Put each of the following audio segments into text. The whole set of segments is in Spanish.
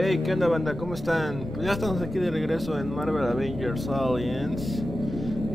Hey, ¿qué onda banda? ¿Cómo están? Pues ya estamos aquí de regreso en Marvel Avengers Alliance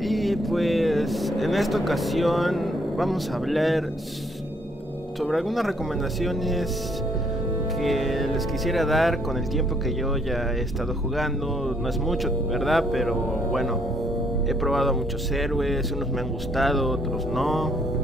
Y pues en esta ocasión vamos a hablar sobre algunas recomendaciones que les quisiera dar con el tiempo que yo ya he estado jugando. No es mucho, ¿verdad? Pero bueno, he probado a muchos héroes, unos me han gustado, otros no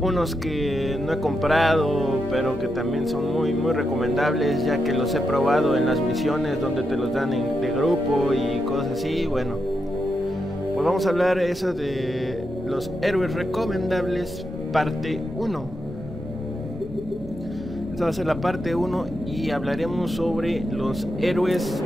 unos que no he comprado, pero que también son muy muy recomendables, ya que los he probado en las misiones donde te los dan de grupo y cosas así. Bueno, pues vamos a hablar eso de los héroes recomendables parte 1. Esta va a ser la parte 1 y hablaremos sobre los héroes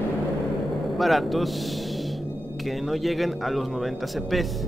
baratos que no lleguen a los 90 CPs.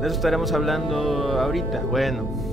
De eso estaremos hablando ahorita. Bueno,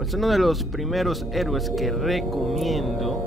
pues uno de los primeros héroes que recomiendo.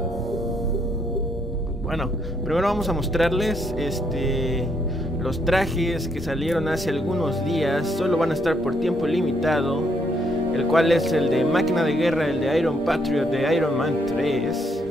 Bueno, primero vamos a mostrarles este los trajes que salieron hace algunos días. Solo van a estar por tiempo limitado. El cual es el de máquina de guerra, el de Iron Patriot de Iron Man 3.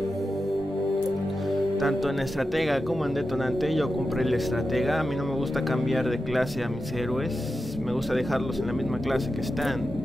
Tanto en estratega como en detonante. Yo compré el estratega. A mí no me gusta cambiar de clase a mis héroes. Me gusta dejarlos en la misma clase que están.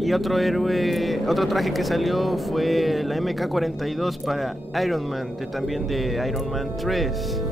Y otro héroe, otro traje que salió fue la MK42 para Iron Man, también de Iron Man 3.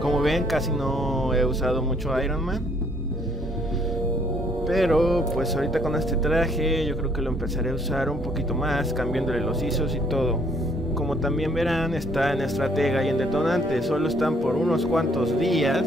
Como ven, casi no he usado mucho Iron Man. Pero pues ahorita con este traje yo creo que lo empezaré a usar un poquito más, cambiándole los ISOs y todo. Como también verán, está en estratega y en detonante, solo están por unos cuantos días.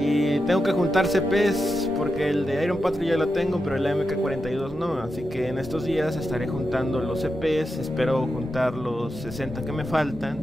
Y tengo que juntar CPs porque el de Iron Patrol ya lo tengo, pero el MK42 no. Así que en estos días estaré juntando los CPs. Espero juntar los 60 que me faltan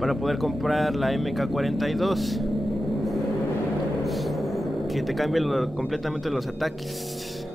para poder comprar la MK42. Que te cambie completamente los ataques.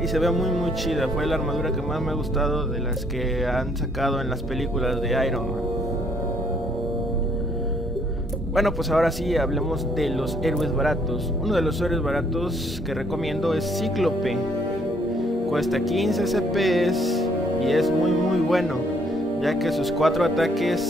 Y se ve muy muy chida. Fue la armadura que más me ha gustado de las que han sacado en las películas de Iron Man. Bueno, pues ahora sí hablemos de los héroes baratos. Uno de los héroes baratos que recomiendo es Cíclope. Cuesta 15 CPs y es muy muy bueno, ya que sus cuatro ataques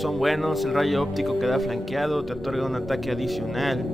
son buenos. El rayo óptico que da flanqueado te otorga un ataque adicional.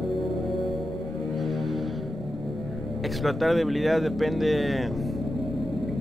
Explotar debilidad depende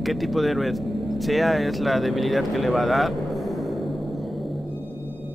qué tipo de héroe sea, es la debilidad que le va a dar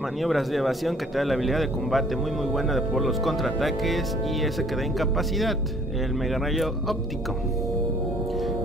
maniobras de evasión que te da la habilidad de combate muy muy buena por los contraataques y ese que da incapacidad, el mega rayo óptico.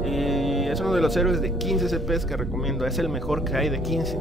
Y es uno de los héroes de 15 CPs que recomiendo, es el mejor que hay de 15.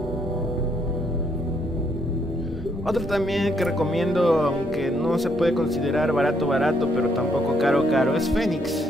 Otro también que recomiendo, aunque no se puede considerar barato barato, pero tampoco caro caro, es Fénix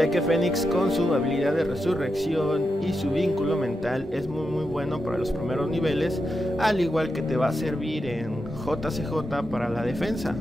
ya que Fénix con su habilidad de resurrección y su vínculo mental es muy muy bueno para los primeros niveles, al igual que te va a servir en JCJ para la defensa.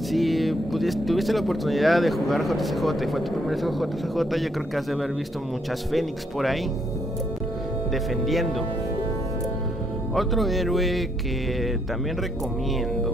Si tuviste la oportunidad de jugar JCJ y fue tu primer JCJ, yo creo que has de haber visto muchas Fénix por ahí defendiendo. Otro héroe que también recomiendo,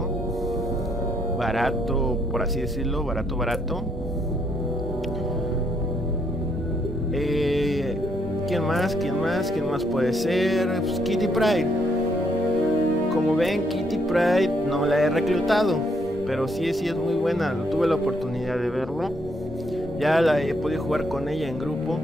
barato, por así decirlo, barato, barato, Eh, ¿Quién más? ¿Quién más? ¿Quién más puede ser? Pues Kitty Pride. Como ven, Kitty Pride no la he reclutado. Pero sí, sí es muy buena. Tuve la oportunidad de verlo. Ya la he podido jugar con ella en grupo.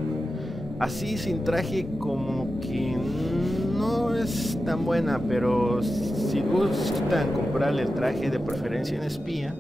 Así sin traje como que no es tan buena. Pero si gustan comprarle el traje de preferencia en espía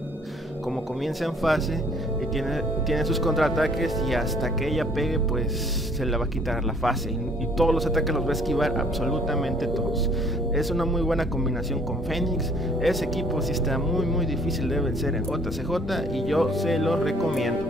como comienza en fase y tiene, tiene sus contraataques y hasta que ella pegue pues se le va a quitar la fase y, todos los ataques los va a esquivar absolutamente todos. Es una muy buena combinación con Fénix. Ese equipo si está muy muy difícil de vencer en JCJ y yo se lo recomiendo.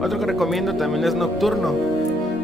Otro que recomiendo también es Nocturno.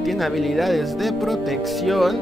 Tiene habilidades de protección.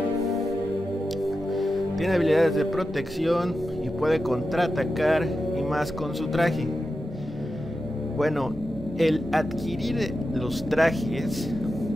Tiene habilidades de protección y puede contraatacar y más con su traje. Bueno, el adquirir los trajes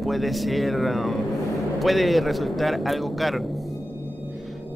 puede ser, um, puede resultar algo caro.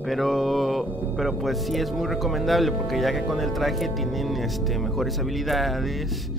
Pero, pero pues sí es muy recomendable porque ya que con el traje tienen este, mejores habilidades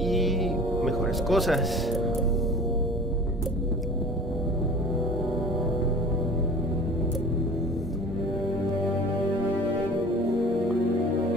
y mejores cosas.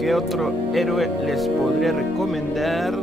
¿Qué otro héroe les podría recomendar?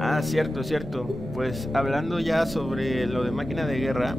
Ah, cierto, cierto. Pues hablando ya sobre lo de máquina de guerra,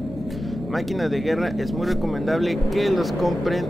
máquina de guerra es muy recomendable que los compren,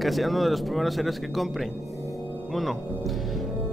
que sea uno de los primeros héroes que compren. Uno,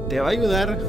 te va a ayudar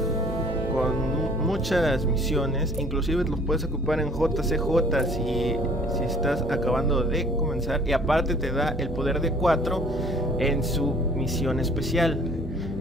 con muchas misiones, inclusive los puedes ocupar en JCJ si, si estás acabando de comenzar y aparte te da el poder de 4 en su misión especial.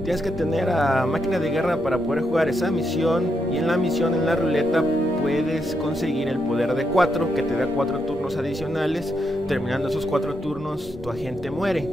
Tienes que tener a máquina de guerra para poder jugar esa misión y en la misión en la ruleta puedes conseguir el poder de 4 que te da 4 turnos adicionales. Terminando esos 4 turnos tu agente muere.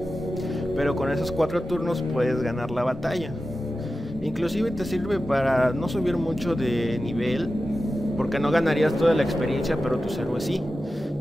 Pero con esos 4 turnos puedes ganar la batalla. Inclusive te sirve para no subir mucho de nivel, porque no ganarías toda la experiencia, pero tus héroes sí.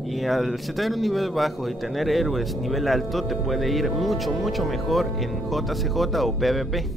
Y al tener un nivel bajo y tener héroes nivel alto, te puede ir mucho, mucho mejor en JCJ o PvP.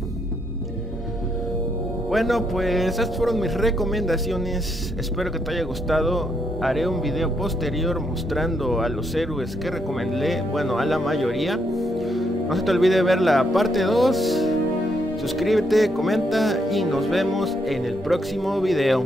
Bueno, pues estas fueron mis recomendaciones. Espero que te haya gustado. Haré un video posterior mostrando a los héroes que recomendé. Bueno, a la mayoría. No se te olvide ver la parte 2 Suscríbete, comenta y nos vemos en el próximo video.